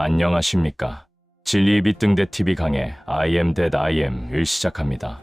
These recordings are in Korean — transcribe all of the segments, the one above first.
안녕하십니까. 진리의 빛등대 TV 강의 I am that I am을 시작합니다.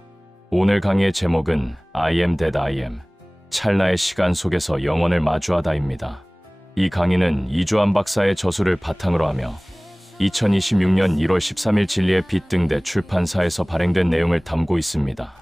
오늘 강의의 제목은 I am that I am. 찰나의 시간 속에서 영혼을 마주하다입니다. 이 강의는 이주환 박사의 저술을 바탕으로 하며 2026년 1월 13일 진리의 빛등대 출판사에서 발행된 내용을 담고 있습니다.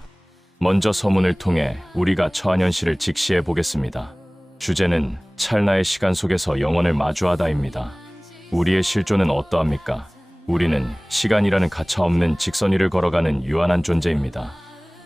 먼저 서문을 통해 우리가 처한 현실을 직시해 보겠습니다. 주제는 찰나의 시간 속에서 영혼을 마주하다입니다. 우리의 실존은 어떠합니까? 우리는 시간이라는 가차없는 직선 위를 걸어가는 유한한 존재입니다.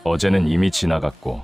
어제는 이미 지나갔고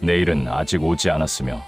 내일은 아직 오지 않았으며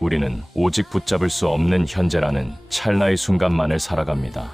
우리는 오직 붙잡을 수 없는 현재라는 찰나의 순간만을 살아갑니다.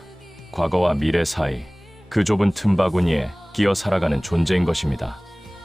과거와 미래 사이 그 좁은 틈바구니에 끼어 살아가는 존재인 것입니다.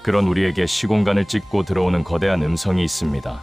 그런 우리에게 시공간을 찍고 들어오는 거대한 음성이 있습니다.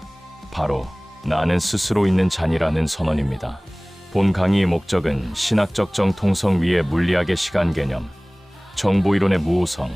바로 나는 스스로 있는 잔이라는 선언입니다. 본 강의의 목적은 신학적 정통성 위의 물리학의 시간 개념, 정보이론의 무호성,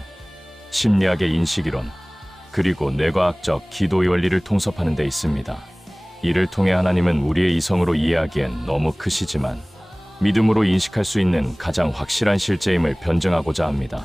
심리학의 인식이론, 그리고 뇌과학적 기도의 원리를 통섭하는 데 있습니다. 이를 통해 하나님은 우리의 이성으로 이해하기엔 너무 크시지만 믿음으로 인식할 수 있는 가장 확실한 실제임을 변증하고자 합니다.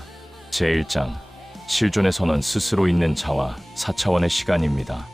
제1장 실존의 선언 스스로 있는 자와 4차원의 시간입니다.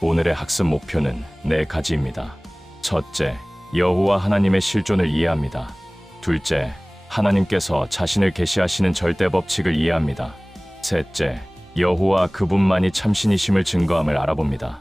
오늘의 학습 목표는 네 가지입니다. 첫째, 여호와 하나님의 실존을 이해합니다. 둘째, 하나님께서 자신을 계시하시는 절대 법칙을 이해합니다. 셋째, 여호와 그분만이 참신이심을 증거함을 알아봅니다.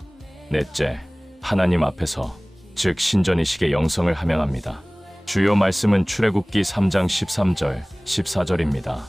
넷째, 하나님 앞에서 즉 신전이식의 영성을 함양합니다. 주요 말씀은 출애굽기 3장 13절, 14절입니다.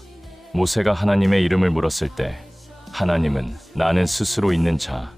모세가 하나님의 이름을 물었을 때 하나님은 나는 스스로 있는 자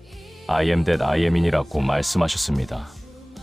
I am that I am이라고 말씀하셨습니다.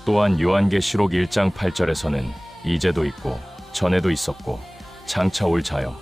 또한 요한계시록 1장 8절에서는 이제도 있고 전에도 있었고 장차 올 자여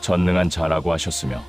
전능한 자라고 하셨으며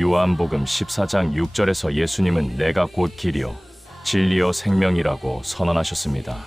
요한복음 14장 6절에서 예수님은 내가 곧 길이요 진리요 생명이라고 선언하셨습니다.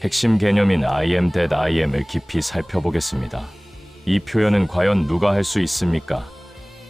핵심 개념인 I am that I am을 깊이 살펴보겠습니다. 이 표현은 과연 누가 할 수 있습니까?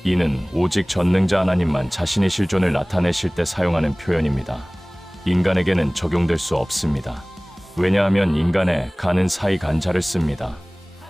이는 오직 전능자 하나님만 자신의 실존을 나타내실 때 사용하는 표현입니다. 인간에게는 적용될 수 없습니다. 왜냐하면 인간의 가는 사이 간자를 씁니다.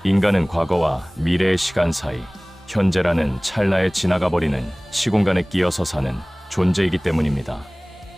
인간은 과거와 미래의 시간 사이, 현재라는 찰나에 지나가 버리는 시공간에 끼어서 사는 존재이기 때문입니다.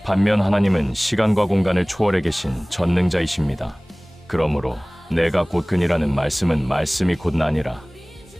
반면 하나님은 시간과 공간을 초월해 계신 전능자이십니다. 그러므로 내가 곧 근이라는 말씀은 말씀이 곧 나니라.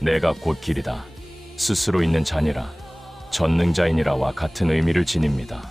내가 곧 길이다. 스스로 있는 자니라. 전능자이니라와 같은 의미를 지닙니다.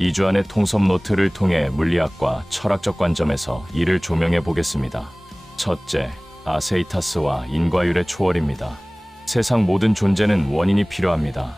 2주안의 통섭 노트를 통해 물리학과 철학적 관점에서 이를 조명해 보겠습니다. 첫째, 아세이타스와 인과율의 초월입니다. 세상 모든 존재는 원인이 필요합니다.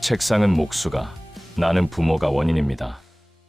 책상은 목수가, 나는 부모가 원인입니다.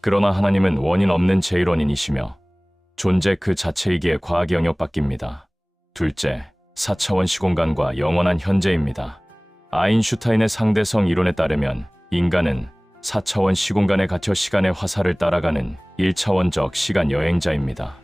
그러나 하나님은 원인 없는 제1원인이시며 존재 그 자체이기에 과학의 영역 바뀝니다. 둘째, 4차원 시공간과 영원한 현재입니다. 아인슈타인의 상대성 이론에 따르면 인간은 4차원 시공간에 갇혀 시간의 화살을 따라가는 1차원적 시간 여행자입니다.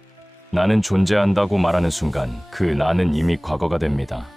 나는 존재한다고 말하는 순간 그 나는 이미 과거가 됩니다.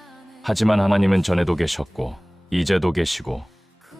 하지만 하나님은 전에도 계셨고 이제도 계시고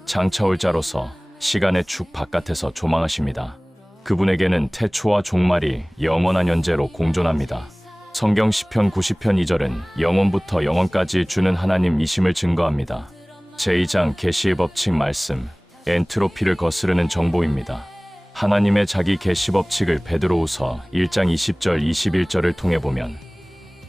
장차 올 자로서 시간의 축 바깥에서 조망하십니다. 그분에게는 태초와 종말이 영원한 현재로 공존합니다. 성경 시편 90편 2절은 영원부터 영원까지 주는 하나님이심을 증거합니다. 제2장 계시의 법칙 말씀 엔트로피를 거스르는 정보입니다. 하나님의 자기 계시 법칙을 베드로우서 1장 20절 21절을 통해 보면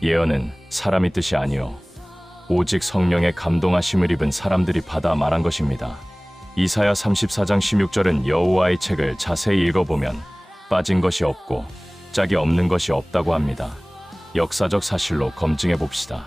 예언은 사람의 뜻이 아니요 오직 성령의 감동하심을 입은 사람들이 받아 말한 것입니다. 이사야 34장 16절은 여호와의 책을 자세히 읽어보면 빠진 것이 없고 짝이 없는 것이 없다고 합니다. 역사적 사실로 검증해 봅시다.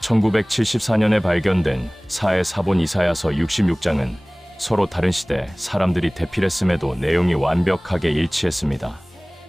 1974년에 발견된 사해 사본 이사야서 66장은 서로 다른 시대 사람들이 대필했음에도 내용이 완벽하게 일치했습니다.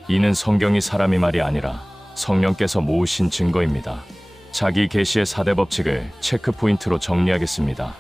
이는 성경이 사람의 말이 아니라 성령께서 모으신 증거입니다. 자기 계시의 4대 법칙을 체크 포인트로 정리하겠습니다.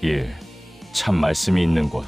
1. 참 말씀이 있는 곳.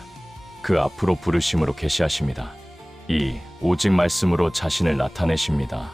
그 앞으로 부르심으로 계시하십니다. 2. 오직 말씀으로 자신을 나타내십니다.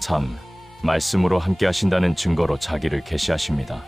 3. 말씀으로 함께 하신다는 증거로 자기를 계시하십니다.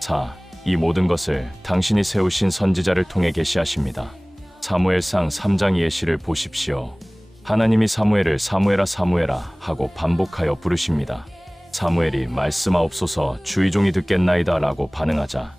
4. 이 모든 것을 당신이 세우신 선지자를 통해 계시하십니다. 사무엘상 3장 예시를 보십시오. 하나님이 사무엘을 사무엘아 사무엘아 하고 반복하여 부르십니다. 사무엘이 말씀하옵소서 주의종이 듣겠나이다 라고 반응하자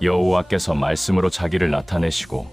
여호와께서 말씀으로 자기를 나타내시고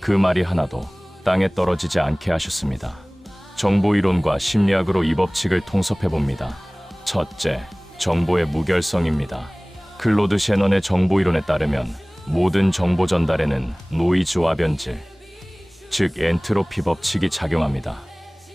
그 말이 하나도 땅에 떨어지지 않게 하셨습니다. 정보 이론과 심리학으로 이 법칙을 통섭해 봅니다. 첫째, 정보의 무결성입니다. 클로드 셰넌의 정보 이론에 따르면 모든 정보 전달에는 노이즈와 변질, 즉 엔트로피 법칙이 작용합니다.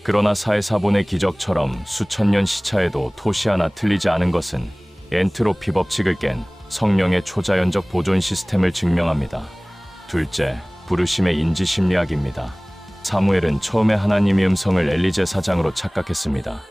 그러나 사회사본의 기적처럼 수천 년 시차에도 토시 하나 틀리지 않은 것은 엔트로피 법칙을 깬 성령의 초자연적 보존 시스템을 증명합니다. 둘째, 부르심의 인지 심리학입니다. 사무엘은 처음에 하나님의 음성을 엘리제 사장으로 착각했습니다.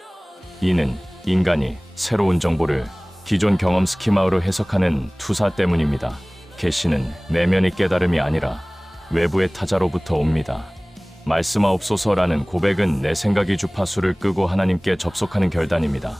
이는 인간이 새로운 정보를 기존 경험 스키마로 해석하는 투사 때문입니다. 계시는 내면의 깨달음이 아니라 외부의 타자로부터 옵니다. 말씀하옵소서라는 고백은 내 생각이 주파수를 끄고 하나님께 접속하는 결단입니다.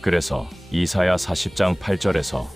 그래서 이사야 40장 8절에서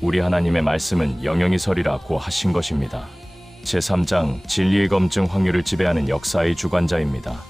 우리 하나님의 말씀은 영영이 설이라고 하신 것입니다. 제3장 진리의 검증 확률을 지배하는 역사의 주관자입니다.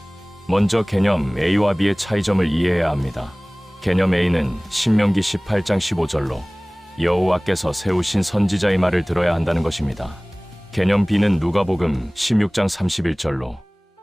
먼저 개념 A와 B의 차이점을 이해해야 합니다. 개념 A는 신명기 18장 15절로 여호와께서 세우신 선지자의 말을 들어야 한다는 것입니다. 개념 B는 누가복음 16장 31절로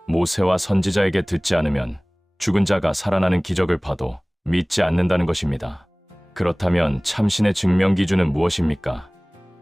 모세와 선지자에게 듣지 않으면 죽은 자가 살아나는 기적을 봐도 믿지 않는다는 것입니다. 그렇다면 참신의 증명 기준은 무엇입니까?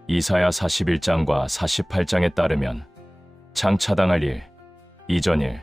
이사야 41장과 48장에 따르면 장차당할 일, 이전 일,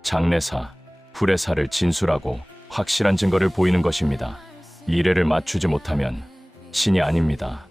장례사, 후레사를 진술하고 확실한 증거를 보이는 것입니다. 미래를 맞추지 못하면 신이 아닙니다.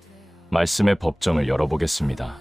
말씀의 법정을 열어보겠습니다.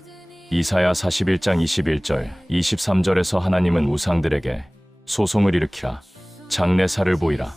이사야 41장 21절, 23절에서 하나님은 우상들에게 소송을 일으키라, 장례사를 보이라,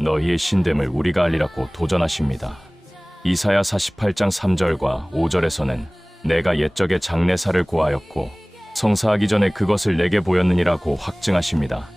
너희의 신됨을 우리가 알리라고 도전하십니다. 이사야 48장 3절과 5절에서는 내가 옛적에 장례사를 고하였고 성사하기 전에 그것을 내게 보였느니라고 확증하십니다.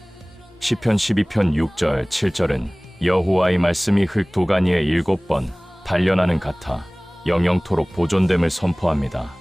시편 12편 6절 7절은 여호와의 말씀이 흙 도가니에 일곱 번 단련하는 같아 영영토록 보존됨을 선포합니다.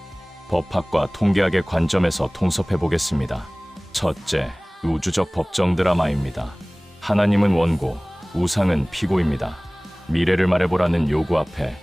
법학과 통계학의 관점에서 통섭해 보겠습니다. 첫째, 우주적 법정 드라마입니다. 하나님은 원고, 우상은 피고입니다. 미래를 말해보라는 요구 앞에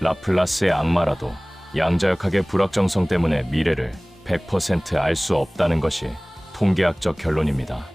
라플라스의 악마라도 양자역학의 불확정성 때문에 미래를 100%알 수 없다는 것이 통계학적 결론입니다.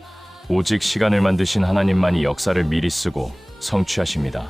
오직 시간을 만드신 하나님만이 역사를 미리 쓰고 성취하십니다.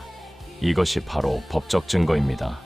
이것이 바로 법적 증거입니다.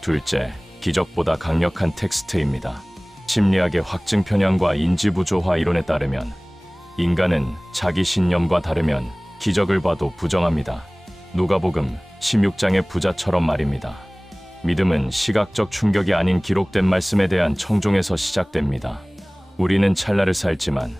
둘째, 기적보다 강력한 텍스트입니다. 심리학의 확증 편향과 인지 부조화 이론에 따르면 인간은 자기 신념과 다르면 기적을 봐도 부정합니다. 누가복음 16장의 부자처럼 말입니다. 믿음은 시각적 충격이 아닌 기록된 말씀에 대한 청종에서 시작됩니다. 우리는 찰나를 살지만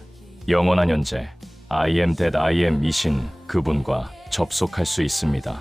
영원한 현재 I am that I am 이신 그분과 접속할 수 있습니다.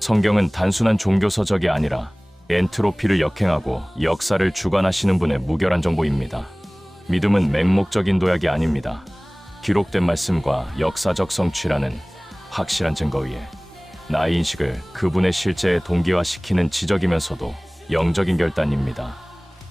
성경은 단순한 종교 서적이 아니라 엔트로피를 역행하고 역사를 주관하시는 분의 무결한 정보입니다. 믿음은 맹목적인 도약이 아닙니다. 기록된 말씀과 역사적 성취라는 확실한 증거 위에 나의 인식을 그분의 실제에 동기화시키는 지적이면서도 영적인 결단입니다.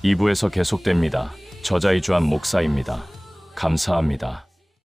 2부에서 계속됩니다. 저자의 주한 목사입니다. 감사합니다.